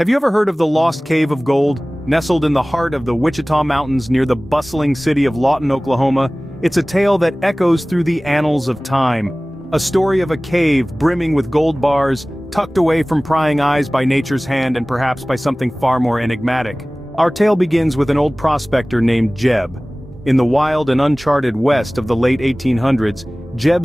Have you ever heard of the Lost Cave of Gold? Nestled in the heart of the Wichita Mountains near the bustling city of Lawton, Oklahoma, it's a tale that echoes through the annals of time. A story of a cave brimming with gold bars, tucked away from prying eyes by nature's hand and perhaps by something far more enigmatic. Our tale begins with an old prospector named Jeb. In the wild and uncharted west of the late 1800s, Jeb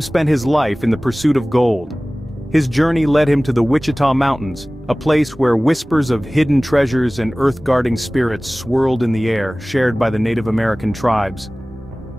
spent his life in the pursuit of gold. His journey led him to the Wichita Mountains, a place where whispers of hidden treasures and earth-guarding spirits swirled in the air, shared by the Native American tribes.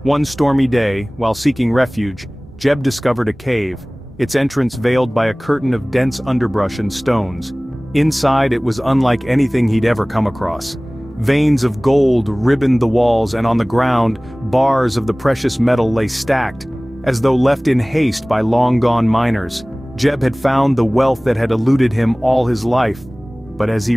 One stormy day, while seeking refuge, Jeb discovered a cave, its entrance veiled by a curtain of dense underbrush and stones. Inside it was unlike anything he'd ever come across. Veins of gold ribboned the walls and on the ground, bars of the precious metal lay stacked, as though left in haste by long-gone miners. Jeb had found the wealth that had eluded him all his life. But as he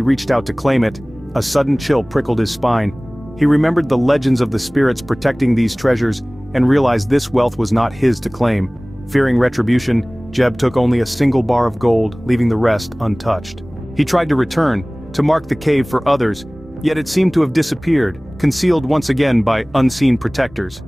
reached out to claim it, a sudden chill prickled his spine. He remembered the legends of the spirits protecting these treasures and realized this wealth was not his to claim. Fearing retribution, Jeb took only a single bar of gold, leaving the rest untouched. He tried to return, to mark the cave for others, yet it seemed to have disappeared, concealed once again by unseen protectors.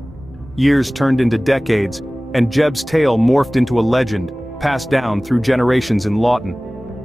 Years turned into decades, and Jeb's tale morphed into a legend, passed down through generations in Lawton.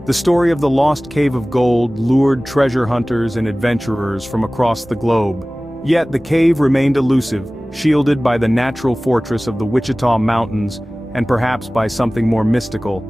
The story of the lost cave of gold lured treasure hunters and adventurers from across the globe. Yet the cave remained elusive, shielded by the natural fortress of the Wichita Mountains, and perhaps by something more mystical.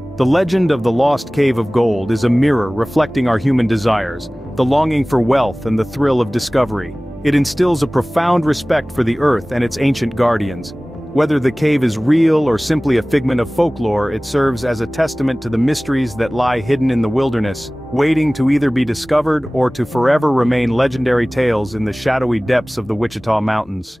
The legend of the lost cave of gold is a mirror reflecting our human desires, the longing for wealth and the thrill of discovery. It instills a profound respect for the earth and its ancient guardians, whether the cave is real or simply a figment of folklore, it serves as a testament to the mysteries that lie hidden in the wilderness, waiting to either be discovered or to forever remain legendary tales in the shadowy depths of the Wichita Mountains.